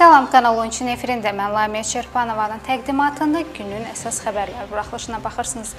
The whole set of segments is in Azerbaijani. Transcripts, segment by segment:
Salam, Kanal 13-ün efirində mən Lamiyə Şerpanovanın təqdimatında günün əsas xəbərləri buraxılışına baxırsınız.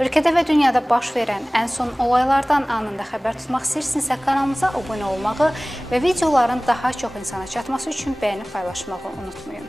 Ölkədə və dünyada baş verən ən son olaylardan anında xəbər tutmaq istəyirsinizsə kanalımıza abunə olmağı və videoların daha çox insana çatması üçün bəyənib paylaşmağı unutmayın.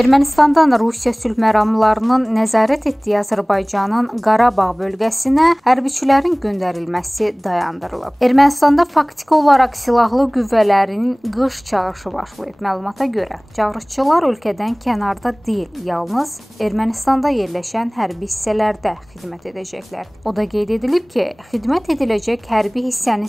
Ermənistandan Rusiya sülh məramlarının nəzarət etdiyi Azərbaycanın Qarabağ bölgəsinə hərbiçilərin göndərilməsi dayandırılıb. Ermənistanda faktiki olaraq silahlı qüvvələrinin qış çağırışı başlayıb. Məlumata görə, çağırışçılar ölkədən kənarda deyil, yalnız Ermənistanda yerləşən hərbi hissələrdə xidmət edəcəklər. O da qeyd edilib ki, xidmət ediləcək hərbi hissənin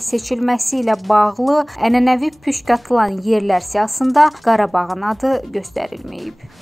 seçilməsi ilə bağlı ənənəvi püşk atılan yerlər siyahısında Qarabağın adı göstərilməyib.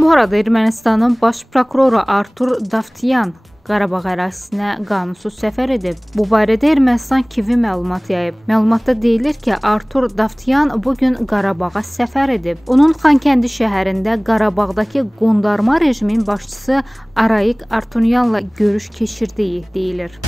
Bu arada Ermənistanın baş prokuroru Artur Davtyan Qarabağ ərazisinə qanunsuz səfər edib. Bu barədə Ermənistan TV məlumat yayıb. Məlumatda deyilir ki, Artur Davtyan bu gün Qarabağa səfər edib. Onun Xankəndi şəhərində Qarabağdakı qondarma rejimin başçısı Arayik Artunyanla görüş keçirdiyi deyilir.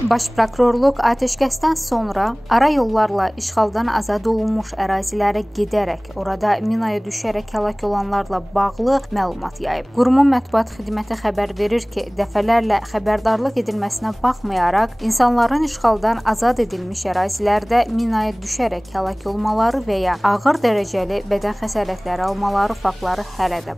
Baş prokurorluq atəşkəsdən sonra ara yollarla işğaldan azad olunmuş ərazilərə gedərək orada minaya düşərək həlak olanlarla bağlı məlumat yayıb. Qurumun mətbuat xidməti xəbər verir ki, dəfələrlə xəbərdarlıq edilməsinə baxmayaraq insanların işğaldan azad edilmiş ərazilərdə minaya düşərək həlak olmaları və ya ağır dərəcəli bədən xəsarətləri almaları faktları hələ də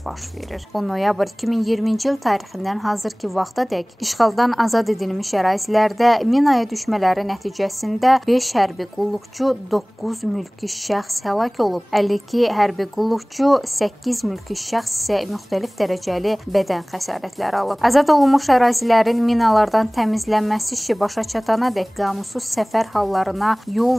baş verir. 10 noyabr 2020-ci il tarixindən hazırki vaxtadək işğaldan azad edilmiş ərazilərdə minaya düşmələri nəticəsində 5 hərbi qulluqçu, 9 mülki şəxs həlak olub. 52 hərbi qulluqçu, 8 mülki şəxs isə müxtəlif dərəcəli bədən xəsarətləri alıb. Azad olunmuş ərazilərin minalardan təmizlənməsi işi başa çatanadək qanunsuz səfər hallarına yol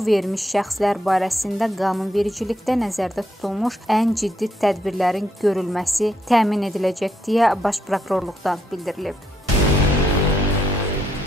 vermiş şəxslər barəsində qanunvericilikdə nəzərdə tutulmuş ən ciddi tədbirlərin görülməsi təmin ediləcək deyə Baş prokurorluqdan bildirilib.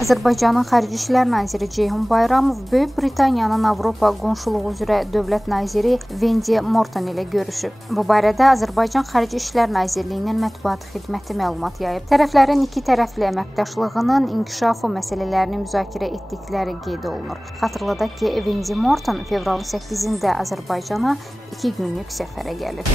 Azərbaycanın Xarici İşlər naziri Ceyhun Bayramov Böyük Britaniyanın Avropa qonşuluğu üzrə dövlət naziri Wendy Morton ilə görüşüb. Bu barədə Azərbaycan Xarici İşlər Nazirliyinin mətbuat xidməti məlumat yayıb. Tərəflərin iki tərəfli əməkdaşlığının inkişafı məsələlərini müzakirə etdikləri qeyd olunur. Xatırladaq ki, Wendy Morton fevralın 8-də Azərbaycana 2 günlük səfərə gəlib.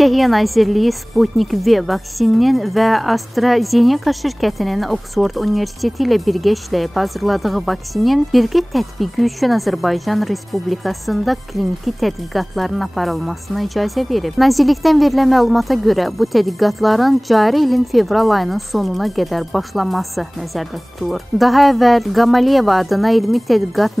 Səhiyyə Nazirliyi Sputnik V vaksininin və AstraZeneca şirkətinin Oksford Universiteti ilə birgə işləyib hazırladığı vaksinin birgə tətbiqi üçün Azərbaycan Respublikasında kliniki tədqiqatların aparılmasına icazə verib. Nazirlikdən verilən məlumata görə bu tədqiqatların cari ilin fevral ayının sonuna qədər başlanması nəzərdə tutulur. Daha əvvəl Qamaliyeva adına elmi tədqiqat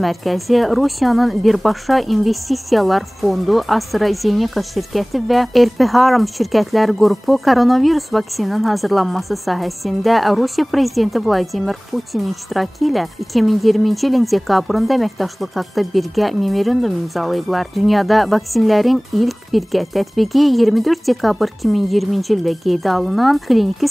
mərkəzi Rusiyanın birbaşa investisiyalar fondu AstraZeneca şirkəti və RP Haram şirkətlər qrupu koronavirus vaksininin hazırlanması sahəsində Rusiya prezidenti Vladimir Putinin iştirakı ilə 2020-ci ilin dekabrında əməkdaşlıq haqqında birgə memorandum imzalayıblar. Dünyada vaksinlərin ilk birgə tətbiqi 24 dekabr 2020-ci ildə qeydə alınan kliniki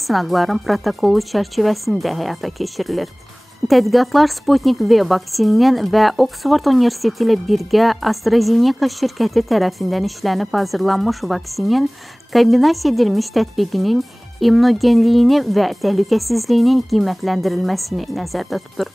sınaqların protokolu çərçivəsində həyata keçirilir. Tədqiqatlar Sputnik V vaksininin və Oksford Universiteti ilə birgə AstraZeneca şirkəti tərəfindən işlənib hazırlanmış vaksinin kombinasiya edilmiş tətbiqinin immunogenliyini və təhlükəsizliyinin qiymətləndirilməsini nəzərdə tutur.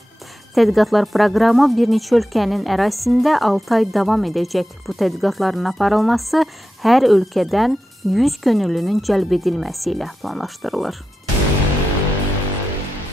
Tədqiqatlar proqramı bir neçə ölkənin ərazisində 6 ay davam edəcək. Bu tədqiqatların aparılması hər ölkədən 100 könüllünün cəlb edilməsi ilə planlaşdırılır.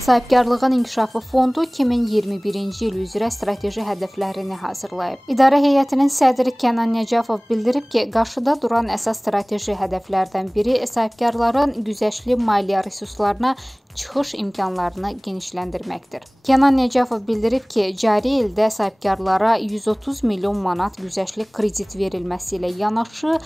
Sahibkarlığın İnkişafı Fondu 2021-ci il üzrə strateji hədəflərini hazırlayıb. İdarə heyətinin sədri Kənan Nəcəfov bildirib ki, qarşıda duran əsas strateji hədəflərdən biri sahibkarların güzəştli maliyyə resurslarına çıxış imkanlarını genişləndirməkdir. Kənan Nəcəfov bildirib ki, cari ildə sahibkarlara 130 milyon manat güzəştli kredit verilməsi ilə yanaşı,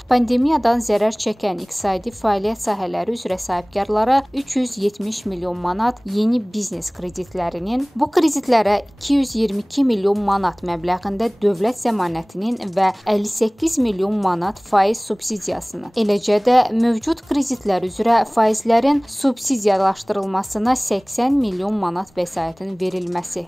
pandemiyadan zərər çəkən iqtisadi fəaliyyət sahələri üzrə sahibkarlara 370 milyon manat yeni biznes kreditlərinin, bu kreditlərə 222 milyon manat məbləğində dövlət zəmanətinin və 58 milyon manat faiz subsidiyasını, eləcə də mövcud kreditlər üzrə faizlərin subsidiyalaşdırılması olmasına 80 milyon manat vəsaitin verilməsi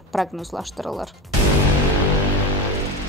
proqnozlaşdırılır.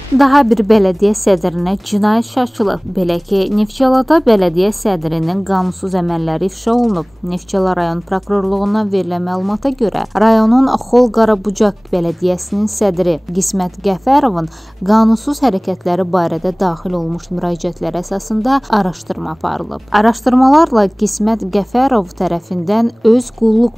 Daha bir bələdiyyə sədrinə cinayət şaşılıb. Belə ki, Neftçalada bələdiyyə sədrinin qanunsuz əməlləri ifşa olunub. Neftçala rayon prokurorluğundan verilən məlumata görə, rayonun Xol Qarabucaq bələdiyyəsinin sədri Qismət Qəfərovun qanunsuz hərəkətləri barədə daxil olmuş müraciətlər əsasında araşdırma aparılıb. Araşdırmalarla Qismət Qəfərov tərəfindən öz qulluq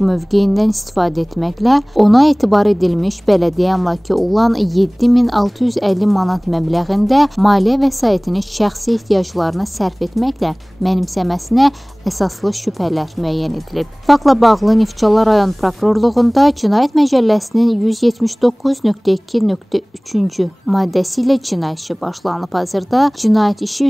mövqeyindən istifadə etməklə ona etibar edilmiş bələdiyyə əmlakı olan 7650 manat manat məbləğində maliyyə vəsaitini şəxsi ehtiyaclarına sərf etməklə mənimsəməsinə əsaslı şübhələr müəyyən edilib. Faktla bağlı Neftçala rayon prokurorluğunda Cinayət Məcəlləsinin 179.2.3-cü maddəsi ilə cinayət işi başlanıb. Hazırda cinayət işi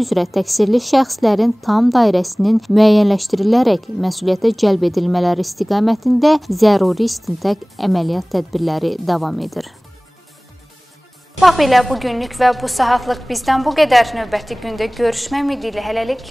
üzrə təqsirli şəxslərin tam dairəsinin müəyyənləşdirilərək məsuliyyətə cəlb edilmələri istiqamətində zəruri istintaq əməliyyat tədbirləri davam edir. Bax belə bu günlük və bu saatlıq bizdən bu qədər. Növbəti gündə görüşmək ümidi ilə hələlik.